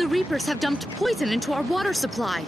The Reapers have dumped poison into our water supply.